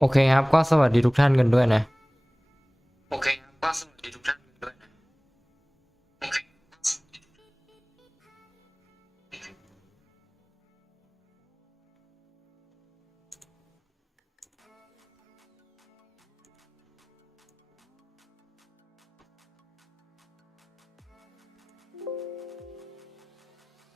โอเคครับ ก็สวัสดีทุกท่านกันด้วยนะ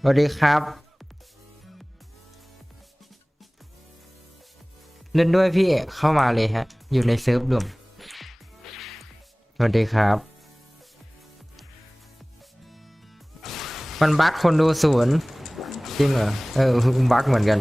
สวัสดีครับ เล่นด้วยพี่เอกเข้ามาเลยฮะ อยู่ในเซิร์ฟรวมสวัสดีครับ มันบั๊กคนดูศูนย์จริงเหรอ เออบั๊กเหมือนกัน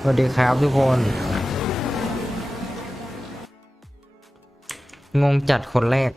สวัสดีครับทุกคน งงจัดคนแรก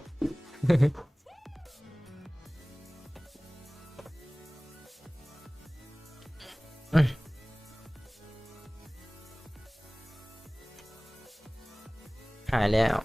ายแล้ว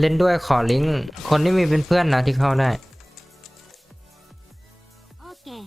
เล่นด้วยขอลิงก์คนที่มีเป็นเพื่อนนะที่เข้าได้ Okay.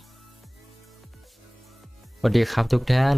สวัสดีครับทุกท่าน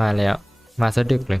มาแล้ว มาซะดึกเลย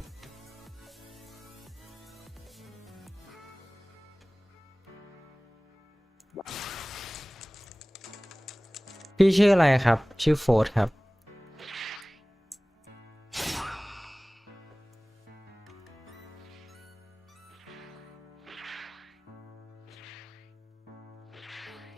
พี่ชื่ออะไรครับ ชื่อโฟร์ธครับ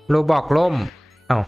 โลบอกล่ม เอ้า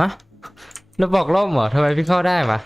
ฮะโลบอกล่มเหรอทำไมพี่เข้าได้ปะ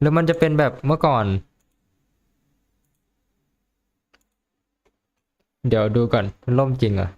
หรือมันจะเป็นแบบเมื่อก่อน เดี๋ยวดูก่อนมันล่มจริงเหรอ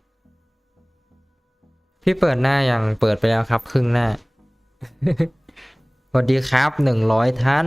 พี่เปิดหน้ายังเปิดไปแล้วครับ ครึ่งหน้า สวัสดีครับหนึ่งร้อยท่าน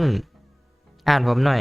อ่านผมหน่อย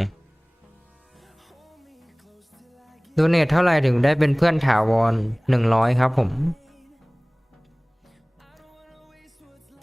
ดูเนทเท่าไหร่ถึงได้เป็นเพื่อนถาวรหนึ่งร้อยครับผม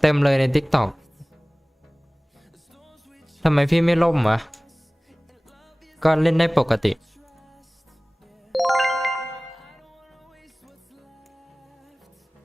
เต็มเลยใน t ิ k t o k ทำไมพี่ไม่ล่มวะ ก็เล่นได้ปกติ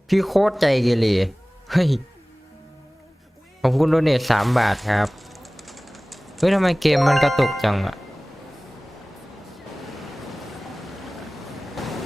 พี่โคตรใจเกเรเฮ้ย ขอบคุณโดเนทสามบาทครับ เฮ้ยทำไมเกมมันกระตุกจังอะ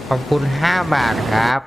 ขอบคุณห้าบาทครับ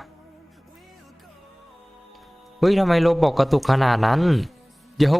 เฮ้ยทำไมโลบอกกระตุกขนาดนั้น เดี๋ยว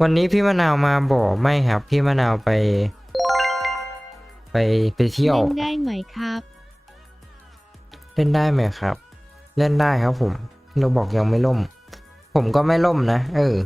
วันนี้พี่มะนาวมาบ่ไม่ครับ พี่มะนาวไป ไปไปเที่ยว เล่นได้ไหมครับ เล่นได้ไหมครับ เล่นได้ครับผมเราบอกยังไม่ล่ม ผมก็ไม่ล่มนะ เออ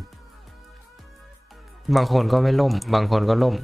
บางคนก็ไม่ล่ม บางคนก็ล่ม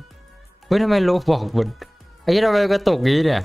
เฮ้ยทำไมโลบอกบนไอ้ยี่ทำไมกระตุกงี้เนี่ย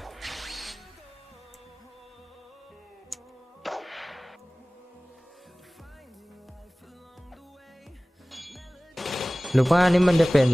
หรือว่านี่มันจะเป็น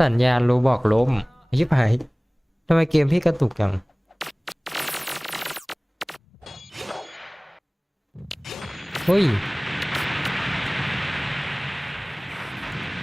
สัญญาณโลบอกล้มไอ้ชิบหายทำไมเกมพี่กระตุกจังเฮ้ย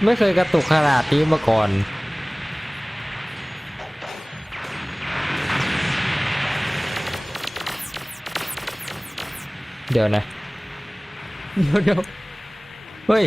ไม่เคยกระตุกขนาดนี้มาก่อน เดี๋ยวนะ เดี๋ยวเดี๋ยวเฮ้ย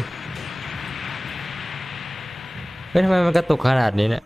เฮ้ยทำไมมันกระตุกขนาดนี้เนี่ย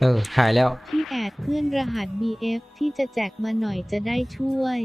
เออ หายแล้วที่แอดเพื่อนรหัส BF ที่จะแจกมาหน่อยจะได้ช่วย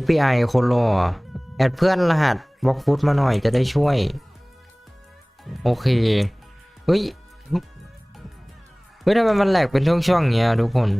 FBI โคโลแอดเพื่อนรหัสบล็อกฟุตมาหน่อยจะได้ช่วย โอเค เฮ้ย เฮ้ยทำไมมันแหลกเป็นช่วงๆเงี้ยทุกคน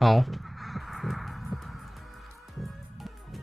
เอา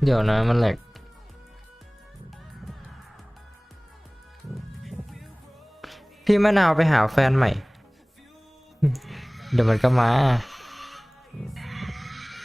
เดี๋ยวนะมันแหลกพี่มะนาวไปหาแฟนใหม่ เดี๋ยวมันก็มา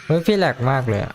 เฮ้ยพี่แหลกมากเลยอะ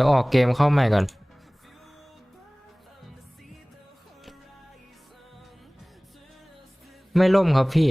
ดี๋ยวออกเกมเข้าใหม่ก่อน ไม่ล่มครับพี่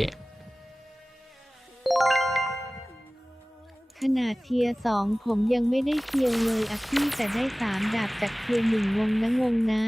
ขนาดเทียร์สองผมยังไม่ได้เทียวเลยอะพี่แต่ได้สามดาบจากเทียร์หนึ่งงงนะงงนะ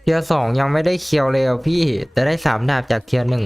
เทียร์สองยังไม่ได้เคียวเลยอะพี่ แต่ได้สามดาบจากเทียร์หนึ่ง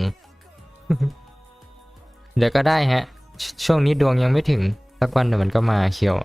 เดี๋ยวก็ได้ฮะชช่วงนี้ดวงยังไม่ถึงสักวันเดี๋ยวมันก็มาเคียว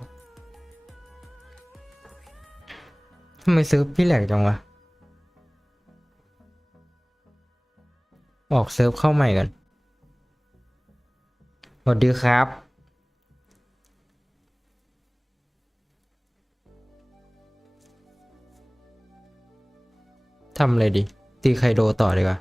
ทำไมซื้อพี่แหลกจังวะ ออกเซิร์ฟเข้าใหม่กันสวัสดีครับ ทำอะไรดี ตีไคโดต่อดีกว่า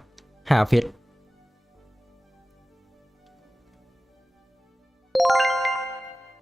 หาเพชร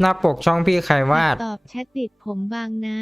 หน้าปกช่องพี่ใครวาด ตอบแชทติดผมบางนะ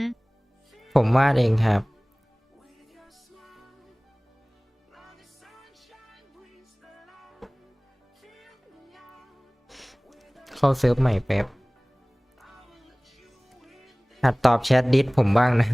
ผมวาดเองครับ เข้าเซิร์ฟใหม่แป๊บหัดตอบแชทดิสผมบ้างนะ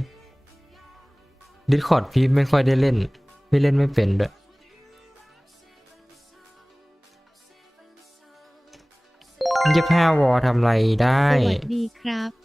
ดิสคอร์ดพี่ไม่ค่อยได้เล่น ไม่เล่นไม่เป็นด้วย ยี่ห้าวอทำไรได้ สวัสดีครับ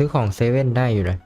ซื้อของเซเว่นได้อยู่เลย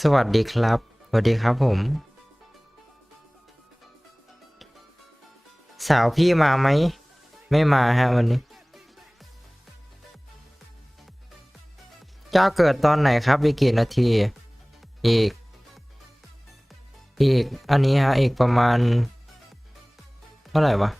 สวัสดีครับ สวัสดีครับผม สาวพี่มาไหม ไม่มาฮะวันนี้ เจ้าเกิดตอนไหนครับอีกกี่นาที อีก อีก อันนี้ฮะ อีกประมาณ เท่าไหร่วะ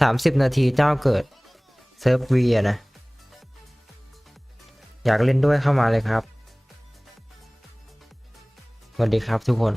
สามสิบนาทีเจ้าเกิด เซิร์ฟวีอะนะ อยากเล่นด้วยเข้ามาเลยครับ สวัสดีครับทุกคน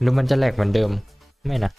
หรือมันจะแหลกเหมือนเดิม ไม่นะ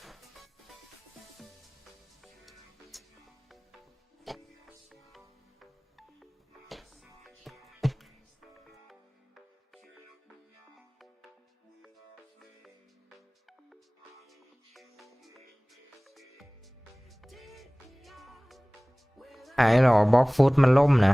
หายเหรอบล็อกฟุตมันล่มนะ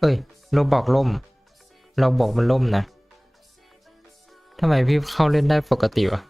เอ้ยเราบอกล่ม เราบอกมันล่มนะทำไมพี่เข้าเล่นได้ปกติวะ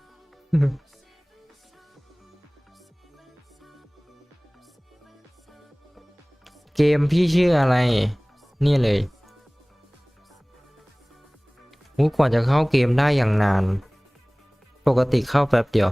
เกมพี่ชื่ออะไร นี่เลยกว่าจะเข้าเกมได้อย่างนาน ปกติเข้าแป๊บเดียว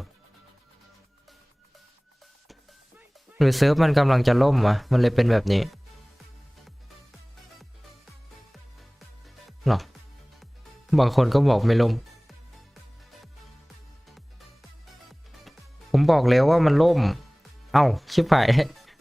หรือเซิร์ฟมันกำลังจะล่มวะมันเลยเป็นแบบนี้หรอบางคนก็บอกไม่ล่ม ผมบอกแล้วว่ามันล่ม เอ้า ชิบหาย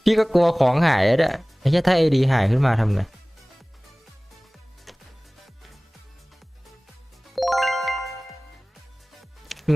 พี่ก็กลัวของหายอะเนี่ยไอ้แค่ถ้าไอดีหายขึ้นมาทำไง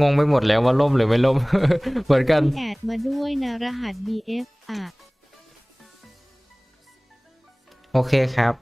งงไปหมดแล้วว่าล่มหรือไม่ล่ม เหมือนกันที่แอดมาด้วยนะรหัส BF อะ โอเคครับ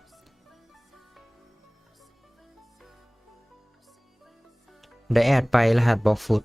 เดี๋ยวแอดไปรหัสบล็อกฟุต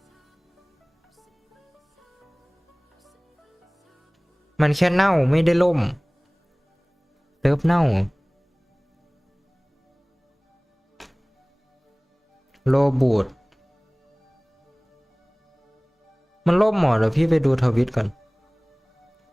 มันแค่เน่าไม่ได้ล่มเติบเน่า โลบูด มันล่มหมอเดี๋ยวพี่ไปดูทวิตก่อน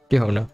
เดี๋ยวนะ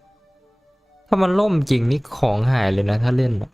ถ้ามันล่มจริงนี่ของหายเลยนะ ถ้าเล่นอะ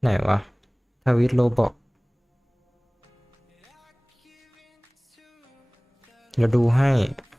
ไหนวะ ทวิตโลบอกเราดูให้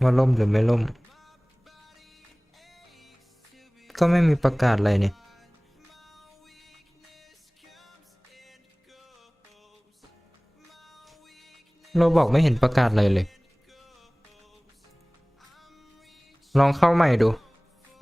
ว่าล่มหรือไม่ล่ม ก็ไม่มีประกาศอะไรเนี่ย เราบอกไม่เห็นประกาศอะไรเลย ลองเข้าใหม่ดู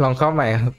ลองเข้าใหม่ครับ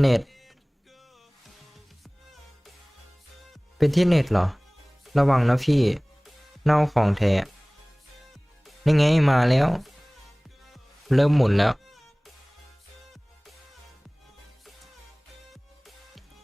เน็ต เป็นที่เน็ตเหรอ ระวังนะพี่ เน่าของแท้ นี่ไงมาแล้ว เริ่มหมุนแล้ว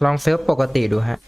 ลองเซิร์ฟปกติดูฮะ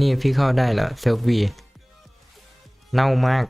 นี่พี่เข้าได้แล้วเซิร์ฟวีเน่ามาก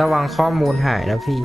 ระวังข้อมูลหายนะพี่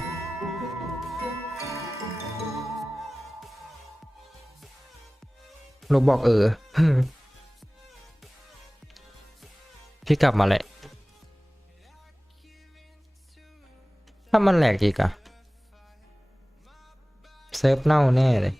เราบอกเออ พี่กลับมาแหละ ถ้ามันแหลกอีกอะเซิร์ฟเน่าแน่เลย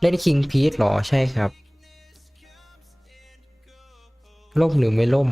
เล่นคิงพีทหรอใช่ครับ ล่มหรือไม่ล่ม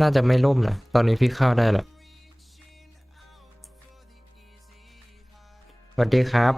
น่าจะไม่ล่มนะ ตอนนี้พี่เข้าได้แล้วสวัสดีครับ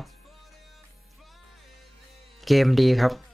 เกมดีครับ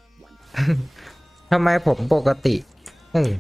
ทำไมผมปกติ เออ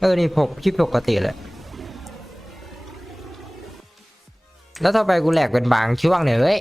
เออ นี่ผมที่ปกติแหละ แล้วทำไมกูแหลกเป็นบางช่วงเนี่ยเฮ้ย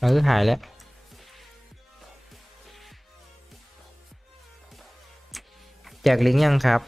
เออหายแล้วแจกลิงก์ยังครับ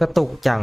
กระตุกจัง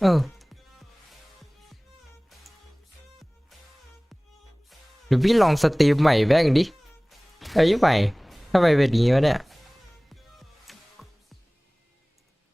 เออหรือพี่ลองสตรีมใหม่แบ้งดิเอ้ยใหม่ทำไมเป็นอย่างนี้วะเนี่ย